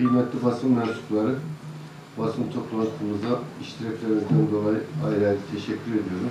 Kıymetli basın mensupları, basın toplantımıza iştiraklerinizden dolayı ayrı ayrı teşekkür ediyorum.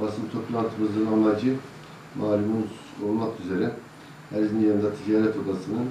Basın toplantımızın amacı malumunuz olmak üzere Erzincan'da Ticaret Odası'nın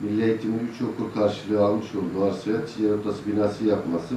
Milli Eğitim'in 3 okul karşılığı almış olduğu arsaya ticaret odası binası yapması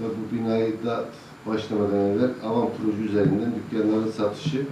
ve bu binayı da başlamadan evvel avam proje üzerinden dükkanların satışı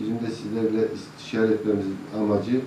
bizim de sizlerle istişare etmemizin amacı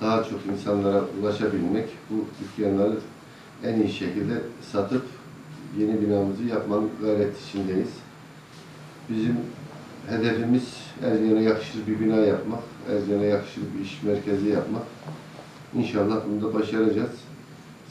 daha çok insanlara ulaşabilmek, bu dükkanları en iyi şekilde satıp yeni binamızı yapmanın gayret içindeyiz. Bizim hedefimiz Erzincan'a yakışır bir bina yapmak, Erzincan'a yakışır bir iş merkezi yapmak. İnşallah bunu da başaracağız.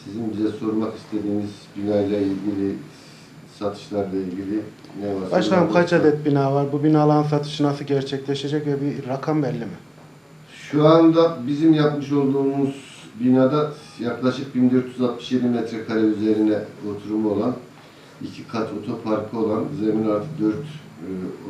Sizin bize sormak istediğiniz binayla ilgili, satışlarla ilgili ne varsa... Başkanım kaç adet bina var? Bu binaların satışı nasıl gerçekleşecek ve bir rakam belli mi? Şu anda bizim yapmış olduğumuz binada yaklaşık 1467 metrekare üzerine oturumu olan, iki kat otoparkı olan, zemin artı 4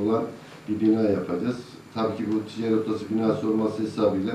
olan bir bina yapacağız. Tabii ki bu ticaret odası binası olması hesabıyla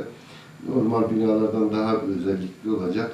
normal binalardan daha özellikli olacak.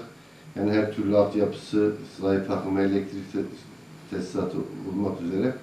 Yani her türlü altyapısı, sahip akımı, elektrik te- tesisatı olmak üzere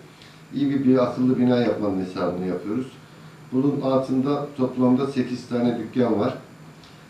iyi bir, bir akıllı bina yapmanın hesabını yapıyoruz. Bunun altında toplamda 8 tane dükkan var.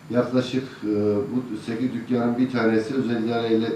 Yaklaşık e, bu 8 dükkanın bir tanesi özel idareyle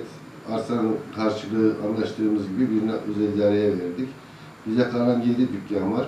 arsanın karşılığı anlaştığımız gibi birine özel idareye verdik. Bize kalan 7 dükkan var.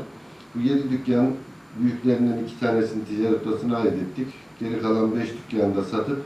Bu 7 dükkanın büyüklerinden iki tanesini ticaret odasına ait ettik. Geri kalan 5 dükkanı da satıp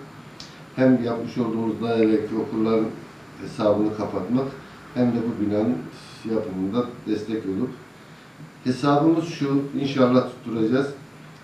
hem yapmış olduğumuz evvelki okulların hesabını kapatmak hem de bu binanın yapımında destek olup Hesabımız şu, inşallah tutturacağız.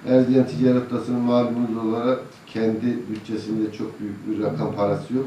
Erzincan Ticaret Odası'nın malumunuz olarak kendi bütçesinde çok büyük bir rakam parası yok.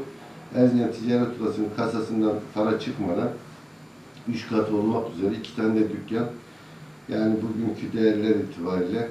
Erzincan Ticaret Odası'nın kasasından para çıkmadan üç kat olmak üzere iki tane de dükkan yani bugünkü değerler itibariyle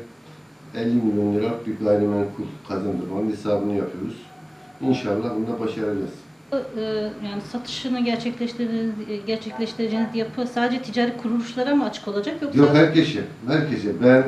50 milyon lira bir gayrimenkul kazandırmanın hesabını yapıyoruz. İnşallah bunu da başaracağız. Ee, yani satışını gerçekleştireceğiniz, gerçekleştireceğiniz yapı sadece ticari kuruluşlara mı açık olacak yoksa Yok herkese, herkese. Ben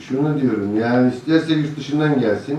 şunu diyorum, yani isterse yurt dışından gelsin.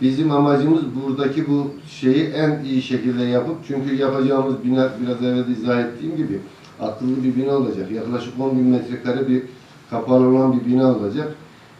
Bizim amacımız buradaki bu şeyi en iyi şekilde yapıp, çünkü yapacağımız bina biraz evvel izah ettiğim gibi akıllı bir bina olacak. Yaklaşık 10 bin metrekare bir kapalı olan bir bina olacak.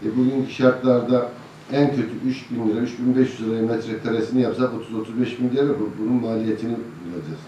E bugünkü şartlarda en kötü 3 bin lira, 3500 liraya metrekaresini yapsak 30-35 bin lira bu- bunun maliyetini bulacağız.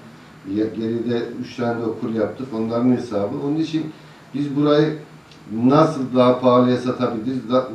Geride 3 tane de okul yaptık, onların hesabı. Onun için biz burayı nasıl daha pahalıya satabiliriz, da,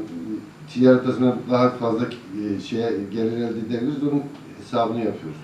ticaret arasında daha fazla e, şeye gelir elde edebiliriz, onun hesabını yapıyoruz.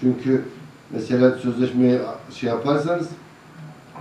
Çünkü mesela sözleşmeyi şey yaparsanız,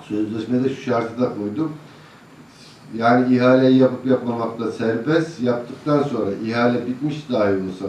sözleşmede şu şartı da koydum. Yani ihaleyi yapıp yapmamakta serbest, yaptıktan sonra ihale bitmiş dahi olsa,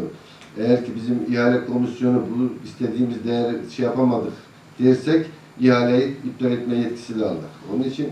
eğer ki bizim ihale komisyonu bu istediğimiz değeri şey yapamadık dersek, ihaleyi iptal etme yetkisi de aldık. Onun için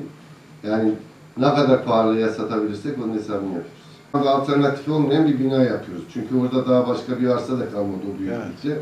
yani ne kadar pahalıya satabilirsek onun hesabını yapıyoruz. Ama Alternatif olmayan bir bina yapıyoruz. Çünkü orada daha başka bir arsa da kalmadı o büyüklükte.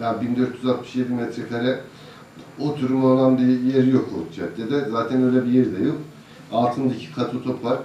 Yani 1467 metrekare oturumu olan bir yer yok o caddede. Zaten öyle bir yer de yok. Altında iki kat otopark.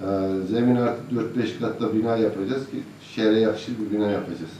Ee, zemin artık 4-5 katta bina yapacağız ki şehre yakışır bir bina yapacağız.